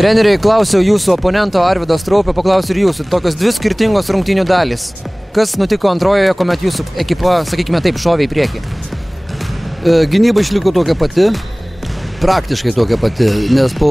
Treneriai, klausiau jūsų oponento Arvido Straupio, paklausiu ir jūsų. Tokios dvi skirtingos rungtynių dalys. Kas nutiko antrojoje, kuomet jūsų ekipa, sakykime taip, šovė į priekį? E, Gynyba išliko tokia pati, praktiškai tokia pati, nes po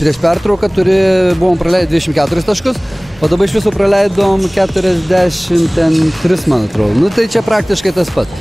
prieš pertrauką turi, buvom praleidę 24 taškus, o dabar iš viso praleidom 43, man atrodo. Nu tai čia praktiškai tas pats.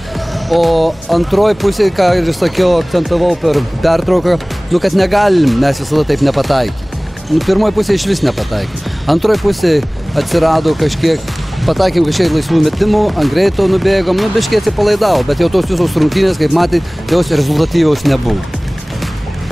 O antroji pusė, ką ir sakiau, akcentavau per pertrauką, nu kad negalim mes visada taip nepataikyti. Nu, pirmoji pusė iš vis nepataikė. Antroji pusė atsirado kažkiek, pataikėm kažkiek laisvų metimų, ant greito nubėgom, nu biškiai atsipalaidavo, bet jau tos visos rungtynės, kaip matėte, jos rezultatyviaus nebuvo.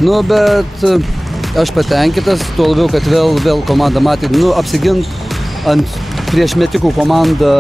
Nu, bet e, aš patenkintas, tuo labiau, kad vėl, vėl komanda matė, nu, apsigint ant prieš metikų komandą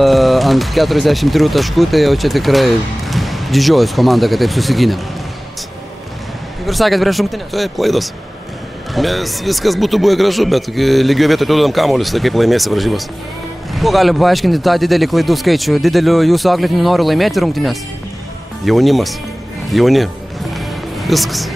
ant 43 taškų, tai jau čia tikrai didžiojus komanda, kad taip susigynėm. Kaip ir sakėt prieš rungtynės. Taip, klaidos. Mes viskas būtų buvę gražu, bet lygio vietoje duodam kamolius, tai kaip laimėsi varžybas. Kuo gali paaiškinti tą didelį klaidų skaičių? Dideliu jūsų auklėtiniu noru laimėti rungtynės? Jaunimas, jauni. Viskas.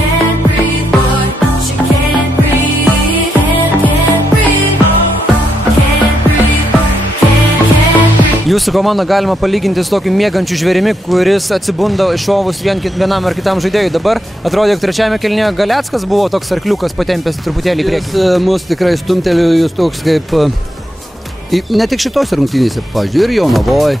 Jūsų komandą galima palyginti su tokiu mėgančiu žvėrimi, kuris atsibunda iššovus vien vienam ar kitam žaidėjui. Dabar atrodo, jog trečiajame kelnyje Galeckas buvo toks arkliukas patempęs truputėlį į Jis priekį. e, mus tikrai stumtelėjo, jūs toks kaip, e, ne tik šitos rungtynėse, pavyzdžiui, ir Jonavoje.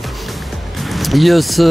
Jis e,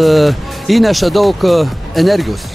įneša daug energijos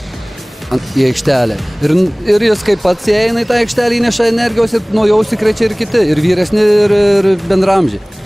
į aikštelę. Ir, ir jis kaip pats įeina į tą aikštelę, įneša energijos ir nuo jo užsikrečia ir kiti, ir vyresni, ir, ir bendramžiai.